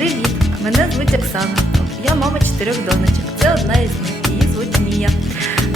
Привіт! Мене звуть Оксана. Я мама чотирьох донечок. Це одна із них. Її звуть Мія.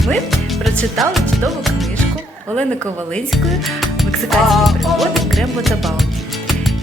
Ми прочитали чудову книжку Олени Ковалинської Мексиканські пригоди Крембо та Баум.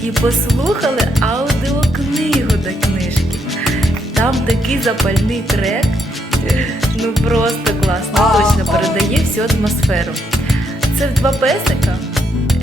І послухали аудіокнигу до книжки. Там такий запальний трек. Ну просто класно, точно передає всю атмосферу. Це два песика,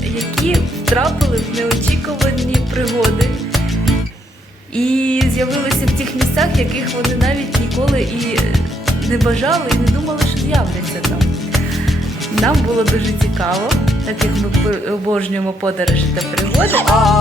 які втрапили в неочікувані пригоди з'явилися в тих місцях, яких вони навіть ніколи і не бажали, і не думали, що з'являться там. Нам було дуже цікаво, так як ми обожнюємо подорожі та пригоди.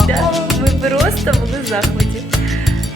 Да, ми просто були в захваті.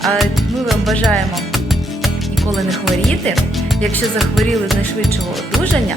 А ми вам бажаємо ніколи не хворіти. Якщо захворіли з найшвидшого одужання,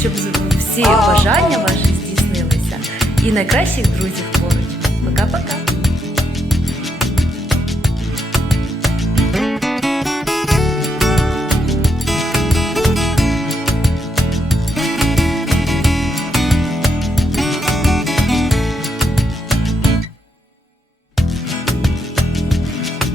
щоб всі бажання ваші здійснилися. І найкращих друзів поруч. Пока-пока.